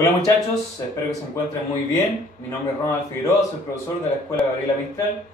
Hola muchachos, espero que se encuentren muy bien. Mi nombre es Ronald Figueroa, soy profesor de la Escuela Gabriela Mistral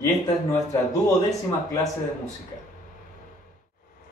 y esta es nuestra duodécima clase de música.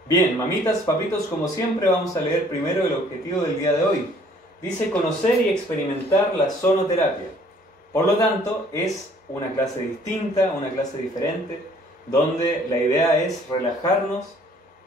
Bien, mamitas, papitos, como siempre vamos a leer primero el objetivo del día de hoy. Dice conocer y experimentar la sonoterapia. Por lo tanto, es una clase distinta, una clase diferente, donde la idea es relajarnos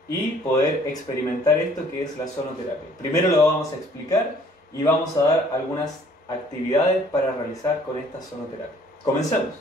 y poder experimentar esto que es la sonoterapia. Primero lo vamos a explicar y vamos a dar algunas actividades para realizar con esta sonoterapia. Comencemos.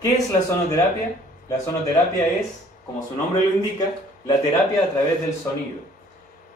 ¿Qué es la sonoterapia? La sonoterapia es, como su nombre lo indica, la terapia a través del sonido.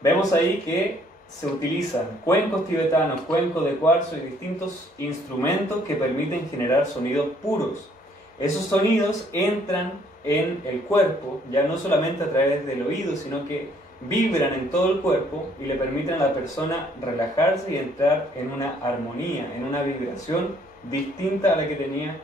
Vemos ahí que se utilizan cuencos tibetanos, cuencos de cuarzo y distintos instrumentos que permiten generar sonidos puros. Esos sonidos entran en el cuerpo, ya no solamente a través del oído, sino que vibran en todo el cuerpo y le permiten a la persona relajarse y entrar en una armonía, en una vibración distinta a la que tenía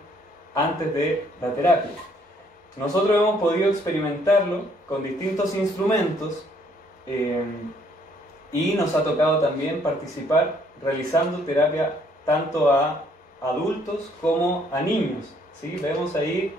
antes de la terapia. Nosotros hemos podido experimentarlo con distintos instrumentos eh, y nos ha tocado también participar realizando terapia tanto a adultos como a niños. ¿sí? Vemos ahí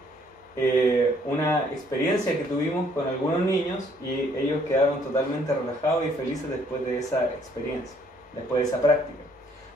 eh, una experiencia que tuvimos con algunos niños y ellos quedaron totalmente relajados y felices después de esa experiencia, después de esa práctica.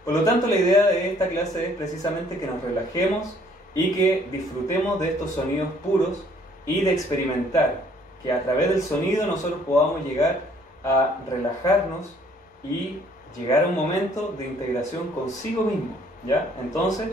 Por lo tanto, la idea de esta clase es precisamente que nos relajemos y que disfrutemos de estos sonidos puros y de experimentar que a través del sonido nosotros podamos llegar a relajarnos y llegar a un momento de integración consigo mismo. ¿ya? Entonces,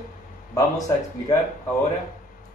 vamos a explicar ahora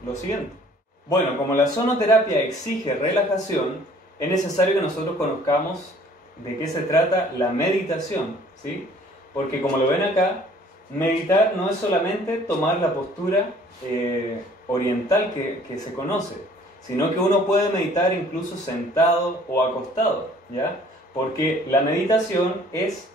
lo siguiente. Bueno, como la sonoterapia exige relajación, es necesario que nosotros conozcamos de qué se trata la meditación, ¿sí? Porque como lo ven acá, meditar no es solamente tomar la postura eh, oriental que, que, se conoce, sino que uno puede meditar incluso sentado o acostado, ¿ya? Porque la meditación es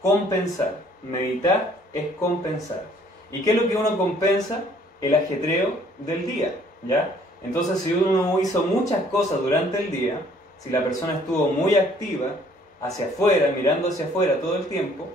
compensar, meditar es compensar. ¿Y qué es lo que uno compensa? El ajetreo del día, ¿ya? Entonces, si uno hizo muchas cosas durante el día, si la persona estuvo muy activa, hacia afuera, mirando hacia afuera todo el tiempo,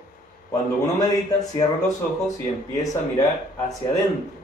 cuando uno medita, cierra los ojos y empieza a mirar hacia adentro.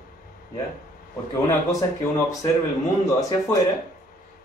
¿ya? Porque una cosa es que uno observe el mundo hacia afuera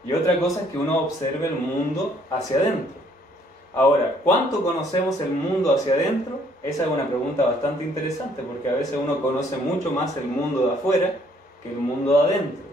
y otra cosa es que uno observe el mundo hacia adentro. Ahora, ¿cuánto conocemos el mundo hacia adentro? Esa es una pregunta bastante interesante porque a veces uno conoce mucho más el mundo de afuera que el mundo de adentro.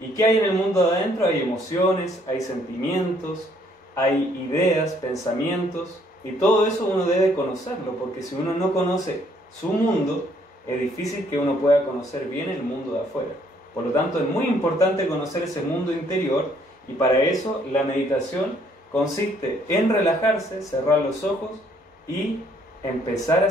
¿Y qué hay en el mundo de adentro? Hay emociones, hay sentimientos, hay ideas, pensamientos, y todo eso uno debe conocerlo, porque si uno no conoce su mundo, es difícil que uno pueda conocer bien el mundo de afuera. Por lo tanto, es muy importante conocer ese mundo interior y para eso la meditación consiste en relajarse, cerrar los ojos y empezar a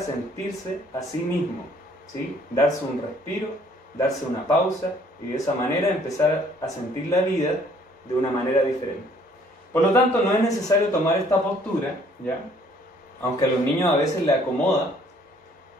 sentirse a sí mismo, ¿sí? darse un respiro, darse una pausa y de esa manera empezar a sentir la vida de una manera diferente. Por lo tanto, no es necesario tomar esta postura, ¿ya? aunque a los niños a veces le acomoda,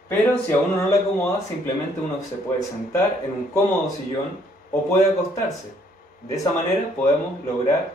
pero si a uno no le acomoda, simplemente uno se puede sentar en un cómodo sillón o puede acostarse. De esa manera podemos lograr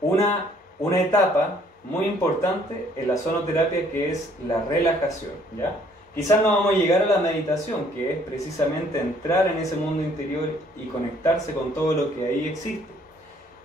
una, una etapa muy importante en la sonoterapia que es la relajación. ¿ya? Quizás no vamos a llegar a la meditación, que es precisamente entrar en ese mundo interior y conectarse con todo lo que ahí existe.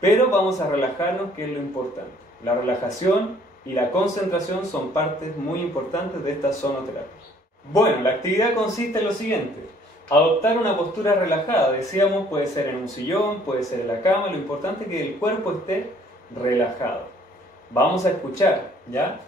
Pero vamos a relajarnos, que es lo importante. La relajación y la concentración son partes muy importantes de esta sonoterapia. Bueno, la actividad consiste en lo siguiente. Adoptar una postura relajada, decíamos, puede ser en un sillón, puede ser en la cama, lo importante es que el cuerpo esté relajado. Vamos a escuchar, ¿ya?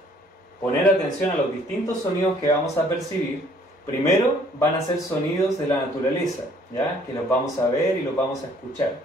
Poner atención a los distintos sonidos que vamos a percibir, primero van a ser sonidos de la naturaleza, ¿ya? que los vamos a ver y los vamos a escuchar.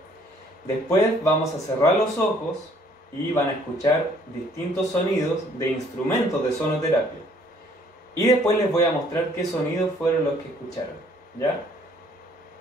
Después vamos a cerrar los ojos y van a escuchar distintos sonidos de instrumentos de sonoterapia. Y después les voy a mostrar qué sonidos fueron los que escucharon. ¿ya?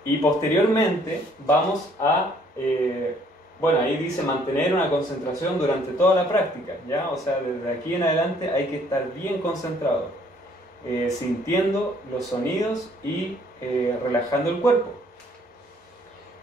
Y posteriormente vamos a eh, bueno, ahí dice mantener una concentración durante toda la práctica, ¿ya? O sea, desde aquí en adelante hay que estar bien concentrado, eh, sintiendo los sonidos y eh, relajando el cuerpo.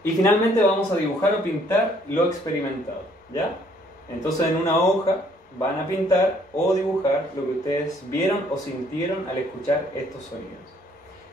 Y finalmente vamos a dibujar o pintar lo experimentado, ¿ya? Entonces en una hoja van a pintar o dibujar lo que ustedes vieron o sintieron al escuchar estos sonidos.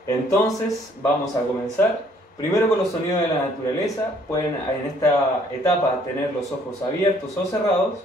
Entonces vamos a comenzar. Primero con los sonidos de la naturaleza. Pueden en esta etapa tener los ojos abiertos o cerrados.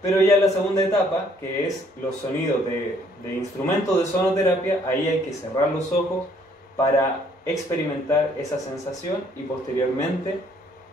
Pero ya en la segunda etapa, que es los sonidos de, instrumentos de sonoterapia, ahí hay que cerrar los ojos para experimentar esa sensación y posteriormente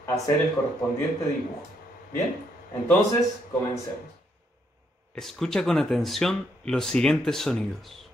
hacer el correspondiente dibujo. Bien, entonces comencemos. Escucha con atención los siguientes sonidos.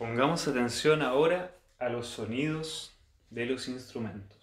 Pongamos atención ahora a los sonidos de los instrumentos.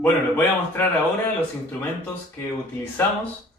Bueno, les voy a mostrar ahora los instrumentos que utilizamos.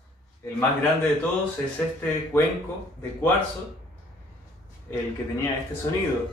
El más grande de todos es este cuenco de cuarzo, el que tenía este sonido.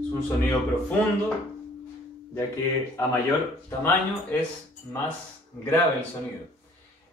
Es un sonido profundo, ya que a mayor tamaño es más grave el sonido.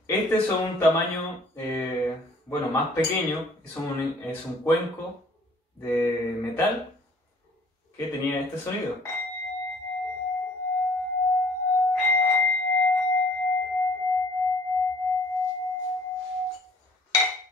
Este es un tamaño, eh, bueno, más pequeño, es un, es un cuenco de metal que tenía este sonido.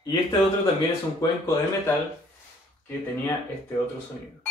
Y este otro también es un cuenco de metal que tenía este otro sonido.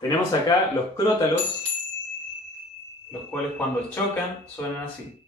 Tenemos acá los crótalos, los cuales cuando chocan suenan así.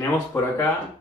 Tenemos por acá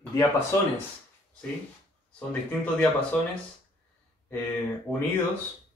diapasones, ¿sí? Son distintos diapasones eh, unidos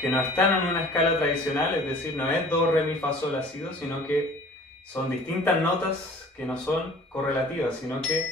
que no están en una escala tradicional, es decir, no es do, re, mi, fa, sol, la, si, do, sino que son distintas notas que no son correlativas, sino que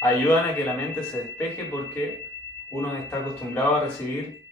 ayudan a que la mente se despeje porque uno está acostumbrado a recibir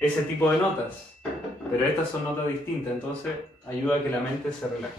ese tipo de notas, pero estas son notas distintas, entonces ayuda a que la mente se relaje.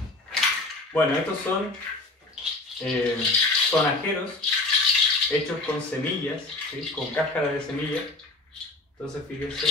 Bueno, estos son eh, sonajeros hechos con semillas, con cáscara de semilla. Entonces fíjense,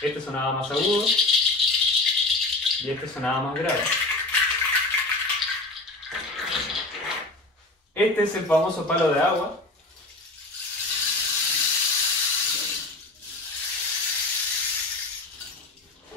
este sonaba más agudo y este sonaba más grave. Este es el famoso palo de agua,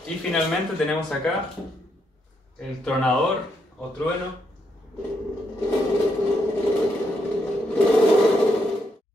Y finalmente tenemos acá el tronador o trueno.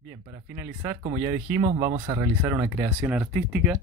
Bien, para finalizar, como ya dijimos, vamos a realizar una creación artística.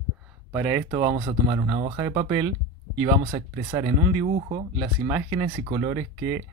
Para esto vamos a tomar una hoja de papel y vamos a expresar en un dibujo las imágenes y colores que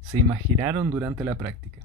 se imaginaron durante la práctica.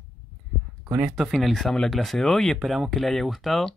Con esto finalizamos la clase de hoy esperamos que le haya gustado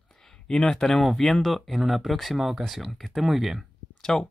y nos estaremos viendo en una próxima ocasión. Que esté muy bien. Chao.